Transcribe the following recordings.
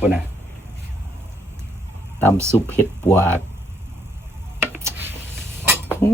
คนน่ะตำซุปเห็ดปวกอื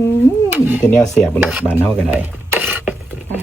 มมีแต่แนวเสียบเลยบานเท่ากันเลยปล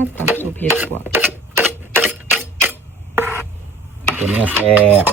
าตำสูเผ็ดปวกตัวนี้แซ่บ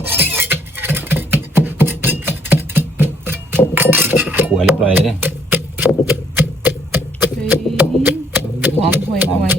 ขัวเรียบร้อยเลยเนี่ยเฮ้ยหอมห่วยห่วย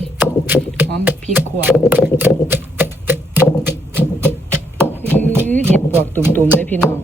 หอมพริกขวาน เอ้ยเห็ดปวกตุ่มๆเลยพี่น้อง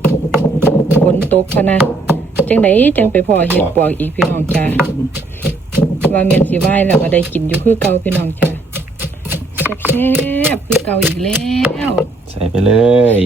ฝนตกพะนะจังไดจังไปพอเห็ดปวกอีกพี่น้องจ้าว่าเมียนสิไหวแล้วก็ได้กินอยู่คือเก่าพี่น้องจ้าแซ่บๆคือเก่าอีกแล้วใส่ไปเลย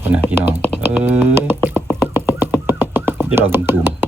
คนน่ะพี่น้อง เออที่เราตุ่มๆ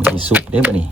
มันมีซุปได้ปะนี่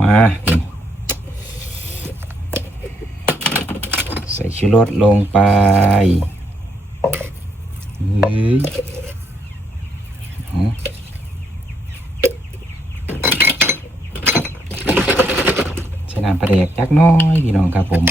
มาใส่ชูรสลงไปเฮ้ยเอาใช้ น้ำปลาแดกจักน้อยพี่น้องครับผม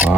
พอ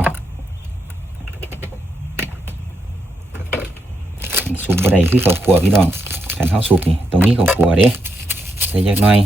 สุปบะไดคือเขาขัวพี่น้องกันเข้าสุปนี่ตรงนี้เขาขัวเด้ใส่จักน้อย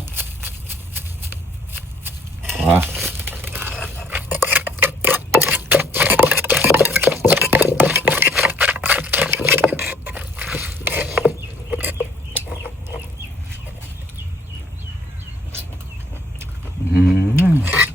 พอ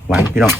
หวานพี่น้อง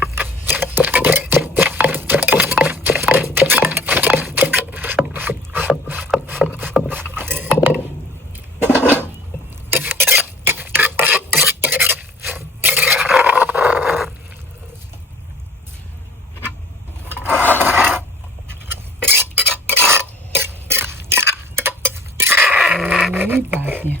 อ้ยบาดเนี่ย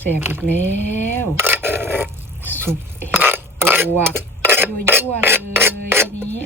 แสบอีกแล้ว สุกเห็ดปวกยั่วๆเลยทีนี้